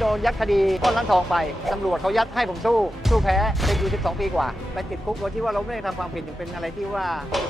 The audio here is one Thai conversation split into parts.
โดนยัดคดีปล้นร้านทองไปตำรวจเขายัดให้ผมสู้สู้แพ้ติดอยู่12 ปีกว่า ไปติดคุกโดยที่ว่าเราไม่ได้ทำความผิดถึงเป็นอะไรที่ว่า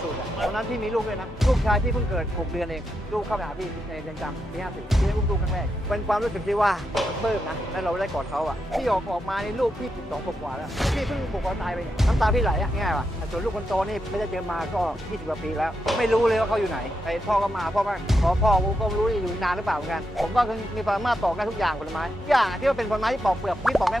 สุดๆอะตอนนั้นพี่มีลูกด้วยนะลูกชายพี่เพิ่งเกิด6เดือนเองลูกเข้าไปหาพี่ในเรือนจำปี50พี่ได้อุ้มลูกครั้งแรกเป็นความรู้สึกที่ว่ามันปลื้มนะแล้วเราได้กอดเขาอะพี่ออกออกมาในลูกพี่12กว่าแล้วพี่เพิ่งผูกคอตายไปเนี่ยน้ำตาพี่ไหลอะง่ายว่ะแต่ส่วนลูกคนโตนี่ไม่ได้เจอมาก็ 20กว่าปีแล้ว ไม่รู้เลยว่าเขาอยู่ไหนไอ้พ่อก็มาพ่อมาขอพ่อกูก็ไม่รู้อยู่นานหรือเปล่าเหมือนกัน ผมก็คือมีความสามารถปอกได้ทุกอย่างผลไม้อย่างที่ว่าเป็นผลไม้ที่ปอกเปลือกพี่ปอกได้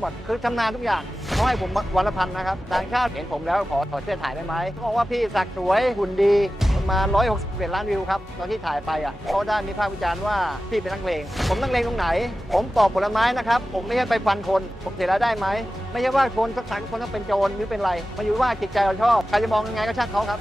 หมดคือชำนาญทุกอย่างเขาให้ผมวันละพันนะครับต่างชาติเห็นผมแล้วขอถอดเสื้อถ่ายได้ไหมเขาบอกว่าพี่สักสวยหุ่นดีประมาณ161ล้านวิวครับตอนที่ถ่ายไปอะเขาได้มีภาควิจารณ์ว่าพี่เป็นนักเลงผมนักเลงตรงไหน ผมปอกผลไม้นะครับผมไม่ใช่ไปฟันคน ผมเสียรายได้ไหมไม่ใช่ว่าคนสักสักคนต้องเป็นโจรหรือเป็นไรมาอยู่ว่าจิตใจเราชอบใครจะมองยังไงก็ช่างเขาครับ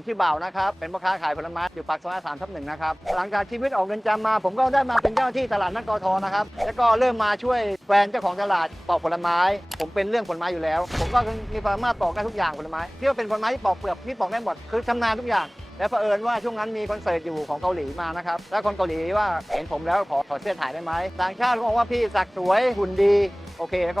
ผมชื่อบ่าวนะครับ เป็นพ่อค้าขายผลไม้อยู่ปากซอยสามทับหนึ่งนะครับ หลังจากชีวิตออกเงินจำมา ผมก็ได้มาเป็นเจ้าที่ตลาดนัดกทนะครับ แล้วก็เริ่มมาช่วยแฟนเจ้าของตลาดปอกผลไม้ ผมเป็นเรื่องผลไม้อยู่แล้ว ผมก็มีความสามารถปอกได้ทุกอย่างผลไม้ที่ว่าเป็นผลไม้ที่ปอกเปลือกที่ปอกได้หมดคือชำนาญทุกอย่าง แล้วเผอิญว่าช่วงนั้นมีคอนเสิร์ตอยู่ของเกาหลีมานะครับ แล้วคนเกาหลีว่าเห็นผมแล้วขอถอดเสื้อถ่ายได้ไหมต่างชาติเขาบอกว่าพี่สักสวยหุ่นดีโอเคแล้วเข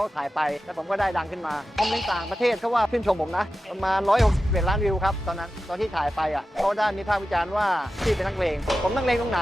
าถ่ายไป แล้วผมก็ได้ดังขึ้นมาคอมเมนต์ต่างประเทศเขาว่าชื่นชมผมนะ ประมาณ161ล้านวิวครับ ตอนนั้นตอนที่ถ่ายไปอะเขาได้มีภาควิจารณ์ว่าพี่เป็นนักเลงผมนักเลงตรงไหน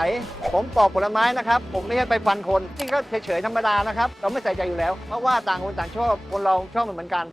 ผมปอกผลไม้นะครับ ผมไม่ใช่ไปฟันคนนี่ก็เฉยๆธรรมดานะครับ เราไม่ใส่ใจอยู่แล้ว เพราะว่าต่างคนต่างชอบคนเราชอบเหมือนกัน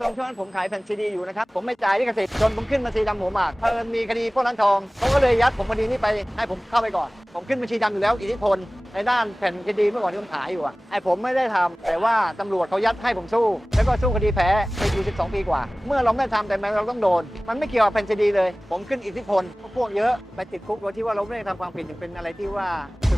ตรงช่วงนั้นผมขายแผ่นซีดีอยู่นะครับ ผมไม่จ่ายลิขสิทธิ์จนผมขึ้นบัญชีดำหัวหมากเพิ่นมีคดีปล้นร้านทองเขาก็เลยยัดผมคดีนี้ไปให้ผมเข้าไปก่อน ผมขึ้นบัญชีดำอยู่แล้วอิทธิพลในด้านแผ่นคดีเมื่อก่อนที่ผมขายอยู่อะไอ้ผมไม่ได้ทำแต่ว่าตำรวจเขายัดให้ผมสู้ แล้วก็สู้คดีแพ้ไปอยู่ 12 ปีกว่า เมื่อเราไม่ทำแต่เราต้องโดน มันไม่เกี่ยวกับแผ่นซีดีเลย ผมขึ้นอิทธิพลพวกเยอะไปติดคุกโดยที่ว่าเราไม่ได้ทำความผิดถึงเป็นอะไรที่ว่า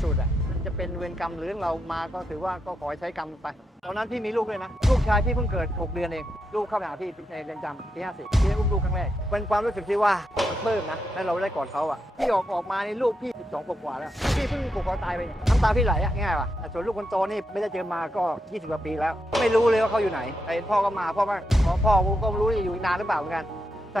สุดๆอะมันจะ เป็นเวรกรรมหรือเรามาก็ถือว่าก็ขอใช้กรรมไป ตอนนั้นพี่มีลูกด้วยนะ ลูกชายพี่เพิ่งเกิด 6 เดือนเอง ลูกเข้าไปหาพี่ในเรือนจำปี50พี่อุ้มลูกครั้งแรก เป็นความรู้สึกที่ว่ามันปลื้มนะแล้วเราได้กอดเขาอะพี่ออกออกมาในลูกพี่12กว่าแล้วพี่เพิ่งผูกคอตายไปน้ำตาพี่ไหลอะง่ายว่ะแต่ส่วนลูกคนโตนี่ไม่ได้เจอมาก็ 20กว่าปีแล้ว ไม่รู้เลยว่าเขาอยู่ไหนไอ้พ่อก็มาพ่อมาขอพ่อกูก็รู้อยู่นานหรือเปล่าเหมือนกันแต่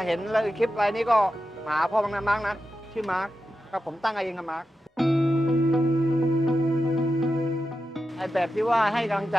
เห็นแล้วคลิปอะไรนี่ก็มาหาพ่อบางนะมาร์กนะชื่อมาร์กครับผมตั้งเองครับมาร์ก แบบที่ว่าให้กำลังใจ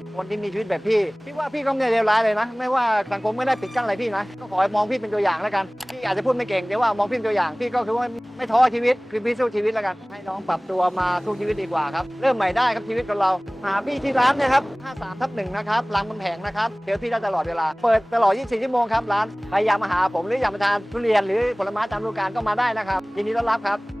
คนที่มีชีวิตแบบพี่ พี่ว่าพี่ก็ไม่ได้เลวร้ายเลยนะ ไม่ว่าสังคมไม่ได้ปิดกั้นอะไรพี่นะ ก็ขอให้มองพี่เป็นตัวอย่างแล้วกัน พี่อาจจะพูดไม่เก่งแต่ว่ามองพี่เป็นตัวอย่าง พี่ก็คือว่าไม่ท้อชีวิต คือพี่สู้ชีวิตแล้วกัน ให้น้องปรับตัวมาสู้ชีวิตดีกว่าครับ เริ่มใหม่ได้ครับชีวิตของเรา หาพี่ที่ร้านนะครับ 53ทับหนึ่งนะครับรามคำแหงนะครับเจอพี่ได้ตลอดเวลา เปิดตลอด 24 ชั่วโมงครับร้าน ใครอยากมาหาผมหรืออยากมาทานทุเรียนหรือผลไม้ตามฤดูกาลก็มาได้นะครับยินดีต้อนรับครับ